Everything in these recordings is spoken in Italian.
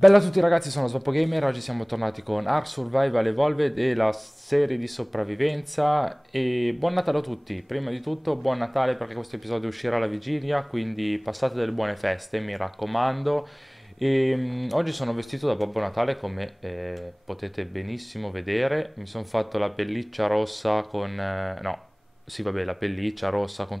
Bella a tutti ragazzi, sono Swappo Gamer, oggi siamo tornati con Ark Survival Evolved e la serie di sopravvivenza. E buon Natale a tutti, prima di tutto buon Natale perché questo episodio uscirà alla vigilia, quindi passate delle buone feste, mi raccomando. E, um, oggi sono vestito da Babbo Natale come eh, potete benissimo vedere, mi sono fatto la pelliccia rossa con, eh, no, sì vabbè la pelliccia rossa con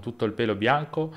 tutto il pelo bianco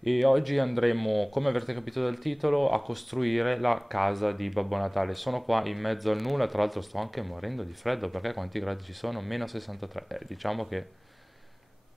e oggi andremo, come avrete capito dal titolo, a costruire la casa di Babbo Natale. Sono qua in mezzo al nulla, tra l'altro sto anche morendo di freddo perché quanti gradi ci sono? Meno 63, eh, diciamo che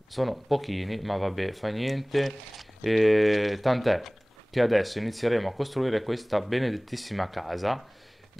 sono pochini, ma vabbè, fa niente. E, tant'è che adesso inizieremo a costruire questa benedettissima casa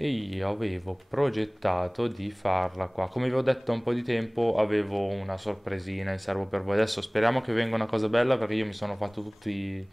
e io avevo progettato di farla qua. Come vi ho detto un po' di tempo avevo una sorpresina in serbo per voi. Adesso speriamo che venga una cosa bella perché io mi sono fatto tutti i,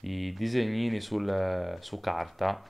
i disegnini sul, su carta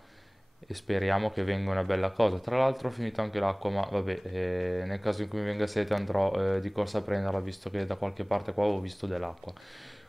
e speriamo che venga una bella cosa. Tra l'altro ho finito anche l'acqua, ma vabbè, eh, nel caso in cui mi venga sete andrò eh, di corsa a prenderla visto che da qualche parte qua ho visto dell'acqua.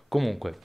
Comunque,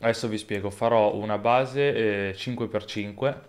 adesso vi spiego, farò una base eh, 5x5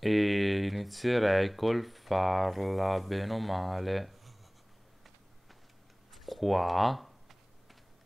e inizierei col farla bene o male qua.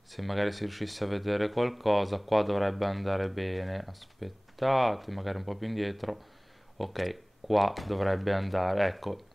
Se magari si riuscisse a vedere qualcosa qua dovrebbe andare bene. Aspettate magari un po' più indietro. Ok qua dovrebbe andare. Ecco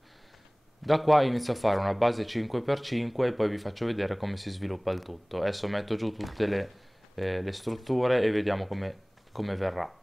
da qua inizio a fare una base 5x5 e poi vi faccio vedere come si sviluppa il tutto. Adesso metto giù tutte le, eh, le strutture e vediamo come, come verrà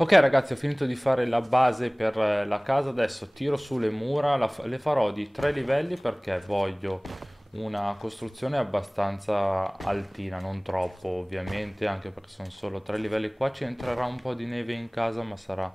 Ok ragazzi ho finito di fare la base per eh, la casa, adesso tiro su le mura, le farò di tre livelli perché voglio una costruzione abbastanza altina, non troppo ovviamente, anche perché sono solo tre livelli. Qua ci entrerà un po' di neve in casa ma sarà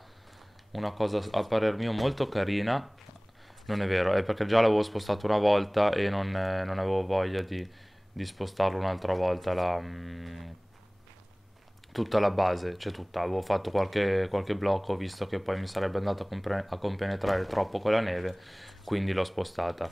una cosa a parer mio molto carina. Non è vero, è perché già l'avevo spostato una volta e non, eh, non avevo voglia di, di spostarlo un'altra volta la... Mm, tutta la base, cioè tutta, avevo fatto qualche, qualche blocco visto che poi mi sarebbe andato a, a compenetrare troppo con la neve, quindi l'ho spostata.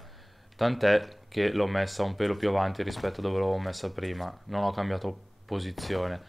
Tant'è che l'ho messa un pelo più avanti rispetto a dove l'avevo messa prima, non ho cambiato posizione.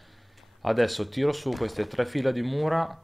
Adesso tiro su queste tre fila di mura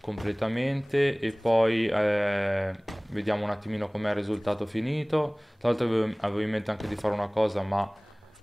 completamente e poi eh, vediamo un attimino com'è il risultato finito. Tra l'altro avevo in mente anche di fare una cosa ma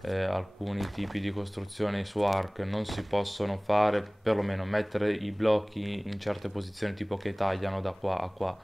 eh, alcuni tipi di costruzioni su Arc non si possono fare, perlomeno mettere i blocchi in certe posizioni tipo che tagliano da qua a qua.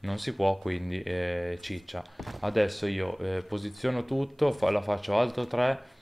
Non si può quindi eh, ciccia. Adesso io eh, posiziono tutto fa, la faccio alto 3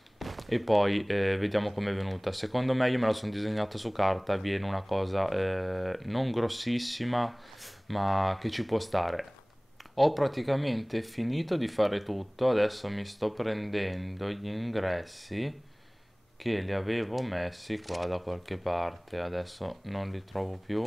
e poi eh, vediamo è venuta. Secondo me io me la sono disegnata su carta viene una cosa eh, non grossissima ma che ci può stare ho praticamente finito di fare tutto, adesso mi sto prendendo gli ingressi che li avevo messi qua da qualche parte, adesso non li trovo più.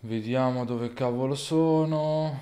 Vediamo dove cavolo sono.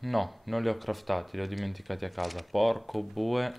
No, non li ho craftati, li ho dimenticati a casa. Porco bue.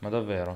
Ma davvero?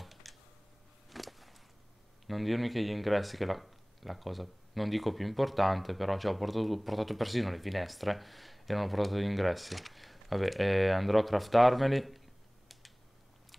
Non dirmi che gli ingressi, che la, la cosa, non dico più importante, però cioè, ho portato, portato persino le finestre e non ho portato gli ingressi. Vabbè eh, andrò a craftarmeli.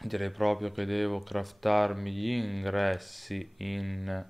Direi proprio che devo craftarmi gli ingressi in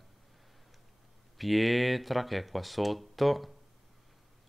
pietra che è qua sotto.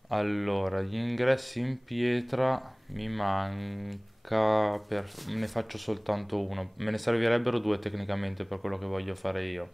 Allora gli ingressi in pietra mi manca per... ne faccio soltanto uno. Me ne servirebbero due tecnicamente per quello che voglio fare io.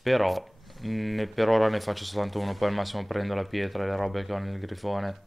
Però ne, per ora ne faccio soltanto uno poi al massimo prendo la pietra e le robe che ho nel grifone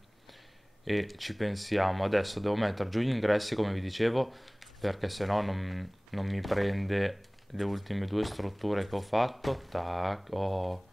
e ci pensiamo. Adesso devo mettere giù gli ingressi come vi dicevo perché se no non, non mi prende le ultime due strutture che ho fatto. Tac, oh.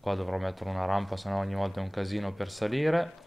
Qua dovrò mettere una rampa se no ogni volta è un casino per salire.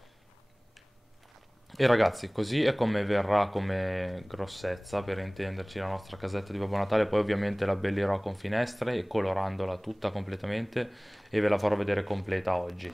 E ragazzi, così è come verrà come grossezza, per intenderci, la nostra casetta di Babbo Natale. Poi ovviamente la abbellirò con finestre e colorandola tutta completamente e ve la farò vedere completa oggi.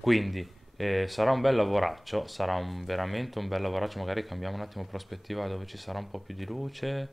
Quindi e sarà un bel lavoraccio, sarà un, veramente un bel lavoraccio, magari cambiamo un attimo prospettiva dove ci sarà un po' più di luce,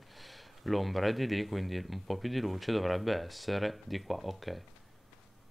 l'ombra è di lì, quindi un po' più di luce dovrebbe essere di qua, ok.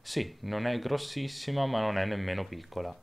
Sì, non è grossissima ma non è nemmeno piccola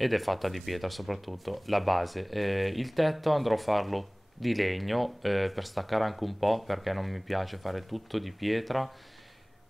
ed è fatta di pietra soprattutto, la base. Eh, il tetto andrò a farlo di legno eh, per staccare anche un po' perché non mi piace fare tutto di pietra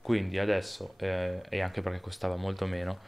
quindi adesso, eh, e anche perché costava molto meno,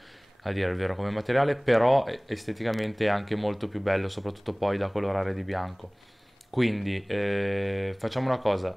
a dire il vero come materiale, però esteticamente è anche molto più bello, soprattutto poi da colorare di bianco. Quindi eh, facciamo una cosa,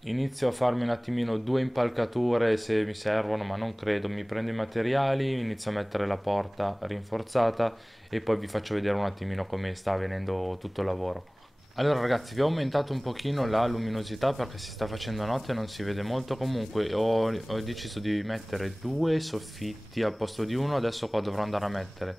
inizio a farmi un attimino due impalcature se mi servono, ma non credo, mi prendo i materiali, inizio a mettere la porta rinforzata e poi vi faccio vedere un attimino come sta avvenendo tutto il lavoro. Allora ragazzi vi ho aumentato un pochino la luminosità perché si sta facendo notte e non si vede molto. Comunque ho, ho, deciso di mettere due soffitti al posto di uno. Adesso qua dovrò andare a mettere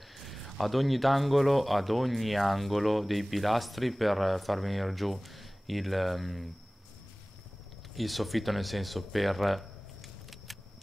ad ogni angolo, ad ogni angolo dei pilastri per far venire giù il, um, il soffitto nel senso per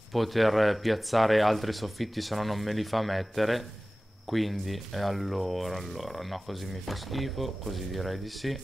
poter piazzare altri soffitti se no non me li fa mettere. Quindi allora allora no così mi fa schifo così direi di sì.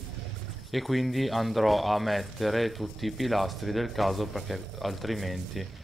E quindi andrò a mettere tutti i pilastri del caso perché altrimenti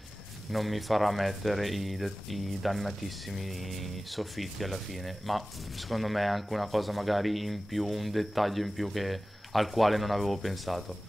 non mi farà mettere i, i dannatissimi soffitti alla fine. Ma secondo me è anche una cosa magari in più un dettaglio in più che, al quale non avevo pensato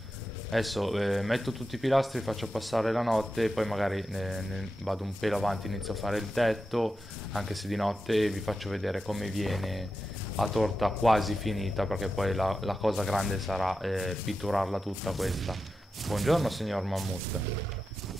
adesso eh, metto tutti i pilastri faccio passare la notte e poi magari ne, ne vado un pelo avanti inizio a fare il tetto anche se di notte vi faccio vedere come viene a torta quasi finita perché poi la, la cosa grande sarà eh, pitturarla tutta questa. Buongiorno signor Mammut.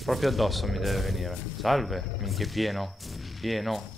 Proprio addosso mi deve venire. Salve minchia pieno pieno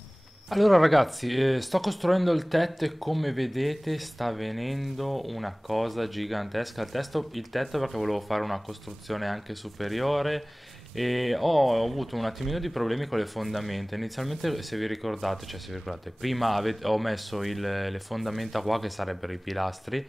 allora ragazzi eh, sto costruendo il tetto e come vedete sta venendo una cosa gigantesca. Il, testo, il tetto perché volevo fare una costruzione anche superiore. E ho avuto un attimino di problemi con le fondamenta. Inizialmente, se vi ricordate, cioè se vi ricordate, prima avete, ho messo il, le fondamenta qua che sarebbero i pilastri.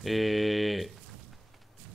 E,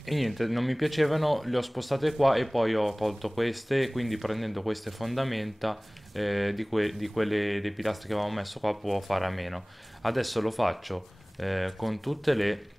e niente, non mi piacevano, le ho spostate qua e poi ho tolto queste, quindi prendendo queste fondamenta eh, di, que, di quelle dei pilastri che avevamo messo qua può fare a meno. Adesso lo faccio eh, con tutte le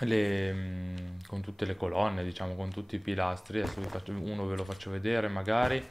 le, mm, con tutte le colonne, diciamo, con tutti i pilastri. Adesso faccio, uno ve lo faccio vedere magari.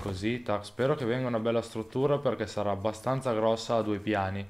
Così, tac. spero che venga una bella struttura perché sarà abbastanza grossa a due piani.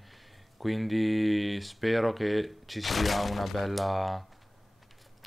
Quindi spero che ci sia una bella,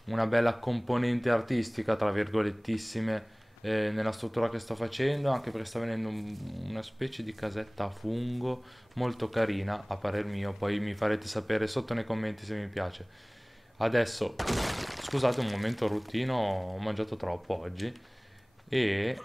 una bella componente artistica, tra virgolettissime, eh, nella struttura che sto facendo, anche perché sta venendo un, una specie di casetta a fungo molto carina a parer mio, poi mi farete sapere sotto nei commenti se mi piace. Adesso, scusate un momento routine, ho mangiato troppo oggi. E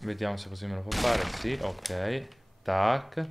vediamo se così me lo fa fare, sì, ok, tac,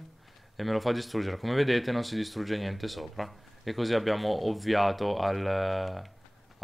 e me lo fa distruggere. Come vedete non si distrugge niente sopra. E così abbiamo ovviato al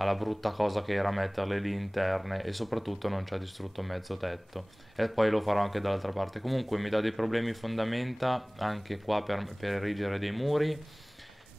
alla brutta cosa che era metterle lì interne e soprattutto non ci ha distrutto mezzo tetto. E poi lo farò anche dall'altra parte. Comunque mi dà dei problemi fondamenta anche qua per, per erigere dei muri.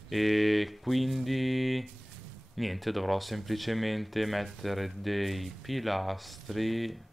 E quindi niente dovrò semplicemente mettere dei pilastri.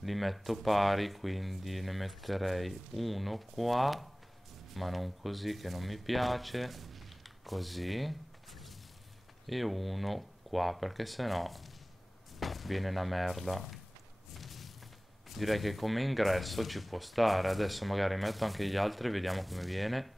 Li metto pari quindi ne metterei uno qua ma non così che non mi piace. Così. E uno qua perché se no viene una merda. Direi che come ingresso ci può stare. Adesso magari metto anche gli altri vediamo come viene.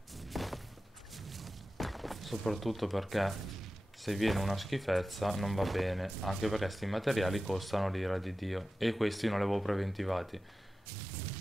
Soprattutto perché se viene una schifezza non va bene anche perché questi materiali costano l'ira di dio e questi non li avevo preventivati.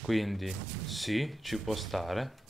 Quindi sì ci può stare.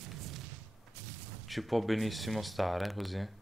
Ci può benissimo stare così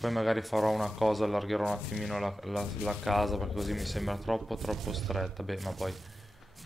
poi magari farò una cosa, allargherò un attimino la, la, la casa perché così mi sembra troppo troppo stretta. Beh, ma poi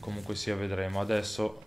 comunque sia vedremo. Adesso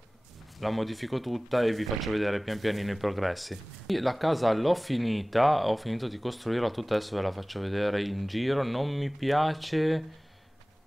la modifico tutta e vi faccio vedere pian pianino i progressi. La casa l'ho finita, ho finito di costruirla tutta, adesso ve la faccio vedere in giro. Non mi piace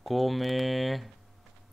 come,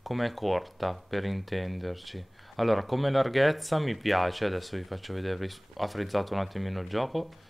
come è corta, per intenderci. Allora, come larghezza mi piace, adesso vi faccio vedere, ho frizzato un attimino il gioco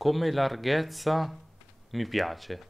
come larghezza mi piace.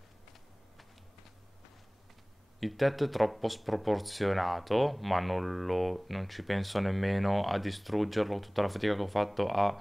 Il tetto è troppo sproporzionato, ma non, lo, non ci penso nemmeno a distruggerlo, tutta la fatica che ho fatto a,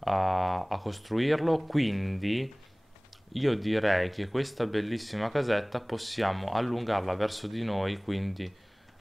a, a costruirlo, quindi io direi che questa bellissima casetta possiamo allungarla verso di noi, quindi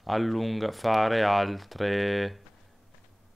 allunga, fare altre,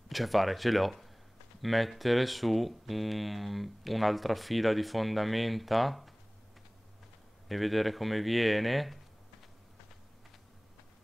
cioè fare, ce le ho, mettere su un, un'altra fila di fondamenta e vedere come viene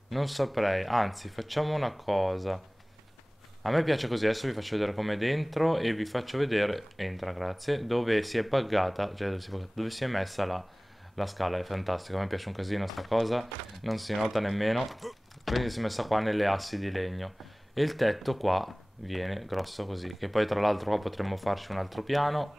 Non saprei, anzi facciamo una cosa. A me piace così, adesso vi faccio vedere com'è dentro e vi faccio vedere, entra grazie, dove si è buggata, cioè dove si è, dove si è messa la, la scala, è fantastica, a me piace un casino sta cosa, non si nota nemmeno, quindi si è messa qua nelle assi di legno. E il tetto qua viene grosso così, che poi tra l'altro qua potremmo farci un altro piano,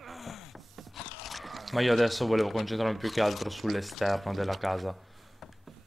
ma io adesso volevo concentrarmi più che altro sull'esterno della casa.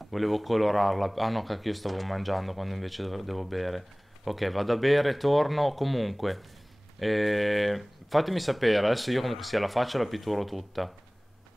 Volevo colorarla. Ah no, cacchio, io stavo mangiando quando invece devo bere. Ok, vado a bere, torno. Comunque, eh, fatemi sapere. Adesso io comunque sia la faccia la pitturo tutta.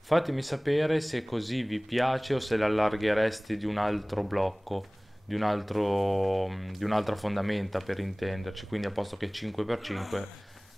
Fatemi sapere se così vi piace o se l'allargheresti di un altro blocco, di, un altro, di un'altra fondamenta per intenderci. Quindi a posto che 5x5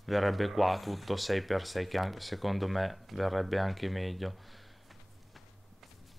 verrebbe qua tutto 6x6 che anche, secondo me verrebbe anche meglio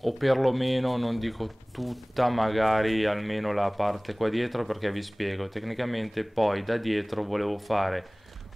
o perlomeno non dico tutta magari almeno la parte qua dietro perché vi spiego tecnicamente poi da dietro volevo fare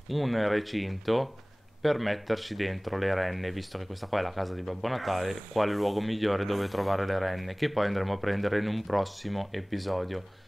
un recinto per metterci dentro le renne visto che questa qua è la casa di Babbo Natale quale luogo migliore dove trovare le renne che poi andremo a prendere in un prossimo episodio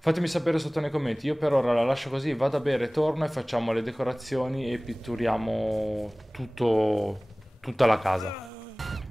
Fatemi sapere sotto nei commenti, io per ora la lascio così, vado a bere, torno e facciamo le decorazioni e pitturiamo tutto, tutta la casa.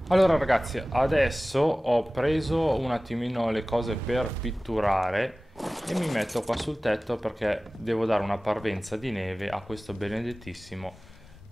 Allora ragazzi, adesso ho preso un attimino le cose per pitturare e mi metto qua sul tetto perché devo dare una parvenza di neve a questo benedettissimo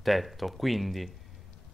tetto. Quindi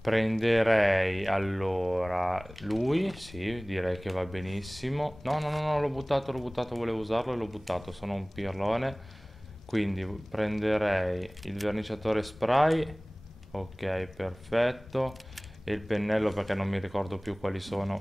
Prenderei allora lui, sì, direi che va benissimo. No, no, no, no, l'ho buttato, l'ho buttato, volevo usarlo e l'ho buttato, sono un pirlone. Quindi prenderei il verniciatore spray, ok, perfetto. E il pennello perché non mi ricordo più quali sono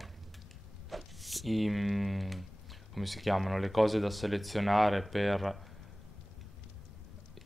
i... Mm, come si chiamano? Le cose da selezionare per...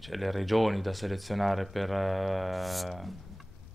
Cioè le regioni da selezionare per... Eh,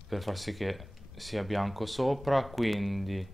per far sì che sia bianco sopra quindi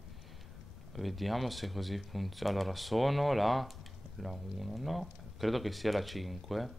vediamo se così funziona allora sono la, la 1 no credo che sia la 5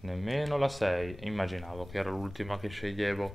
nemmeno la 6 immaginavo che era l'ultima che sceglievo.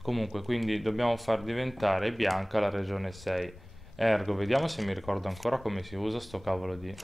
Comunque quindi dobbiamo far diventare bianca la regione 6 ergo vediamo se mi ricordo ancora come si usa sto cavolo di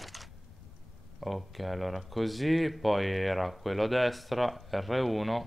ok allora così poi era quello a destra R1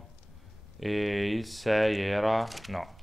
e il 6 era no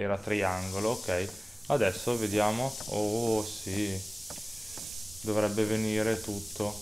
era triangolo, ok. Adesso vediamo, oh sì, dovrebbe venire tutto,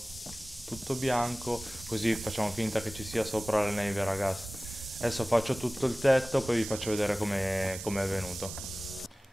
tutto bianco, così facciamo finta che ci sia sopra la neve ragazzi. Adesso faccio tutto il tetto, poi vi faccio vedere come com è venuto.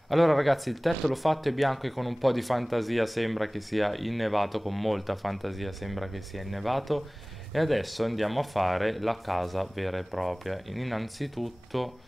Allora ragazzi il tetto l'ho fatto è bianco e con un po' di fantasia sembra che sia innevato, con molta fantasia sembra che sia innevato e adesso andiamo a fare la casa vera e propria. Innanzitutto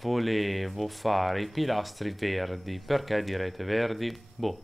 volevo fare i pilastri verdi. Perché direte verdi? Boh,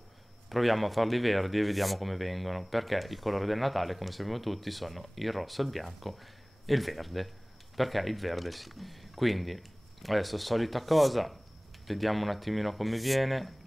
proviamo a farli verdi e vediamo come vengono. Perché i colori del Natale, come sappiamo tutti, sono il rosso, il bianco e il verde. Perché il verde sì. Quindi, adesso solita cosa, vediamo un attimino come viene.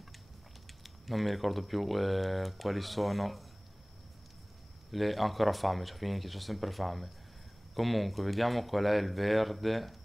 Non mi ricordo più eh, quali sono le... ancora fame, cioè finiti, ho sempre fame. Comunque, vediamo qual è il verde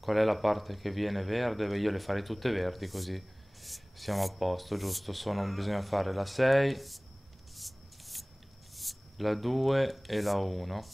qual è la parte che viene verde? Beh, io le farei tutte verdi così siamo a posto, giusto? Sono, bisogna fare la 6, la 2 e la 1.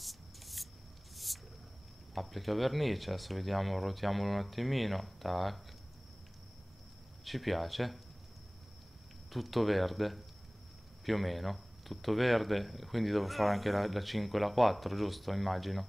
Applica vernice, adesso vediamo, ruotiamolo un attimino, tac. Ci piace. Tutto verde, più o meno. Tutto verde, quindi devo fare anche la, la 5 e la 4, giusto? Immagino.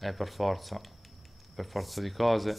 Eh, per forza per forza di cose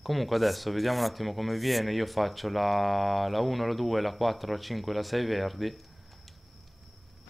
comunque adesso vediamo un attimo come viene io faccio la, la 1, la 2, la 4, la 5 la 6 verdi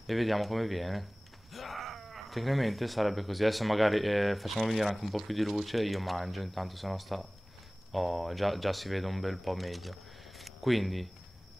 e vediamo come viene tecnicamente sarebbe così. Adesso magari eh, facciamo venire anche un po' più di luce io mangio intanto se no sta oh, già, già si vede un bel po' meglio. Quindi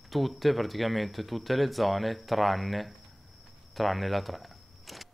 tutte praticamente tutte le zone tranne tranne la 3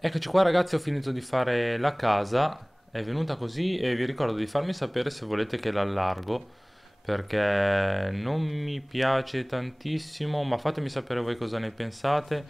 Eccoci qua ragazzi, ho finito di fare la casa, è venuta così e vi ricordo di farmi sapere se volete che l'allargo perché non mi piace tantissimo, ma fatemi sapere voi cosa ne pensate.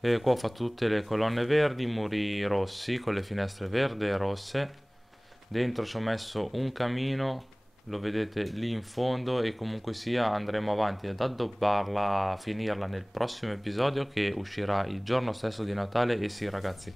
E qua ho fatto tutte le colonne verdi, muri rossi con le finestre verde e rosse. Dentro ci ho messo un camino lo vedete lì in fondo e comunque sia andremo avanti ad addobbarla, a finirla nel prossimo episodio che uscirà il giorno stesso di Natale. E sì ragazzi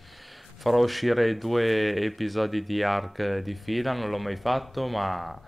farò uscire due episodi di Ark di fila, non l'ho mai fatto ma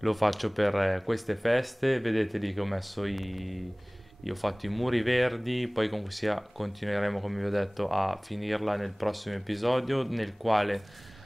lo faccio per queste feste, vedete lì che ho messo i... Io ho fatto i muri verdi, poi comunque sia continueremo come vi ho detto a finirla nel prossimo episodio nel quale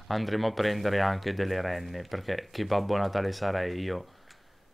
andremo a prendere anche delle renne, perché che Babbo Natale sarei io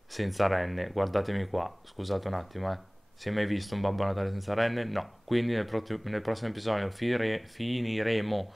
senza renne? Guardatemi qua, scusate un attimo, eh. Si è mai visto un Babbo Natale senza renne? No. Quindi nel, pro- nel prossimo episodio fire- finiremo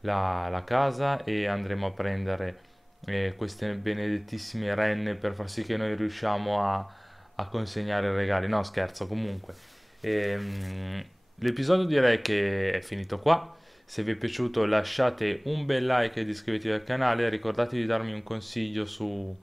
la, la, casa e andremo a prendere eh, queste benedettissime renne per far sì che noi riusciamo a, a consegnare regali. No, scherzo, comunque. Ehm, l'episodio direi che è finito qua. Se vi è piaciuto lasciate un bel like ed iscrivetevi al canale, ricordatevi di darmi un consiglio su,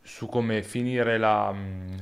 su come finire la,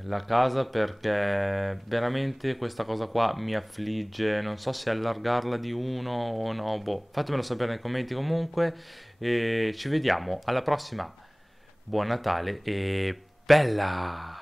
la, casa perché veramente questa cosa qua mi affligge, non so se allargarla di uno o no, boh, fatemelo sapere nei commenti comunque e ci vediamo alla prossima, buon Natale e bella!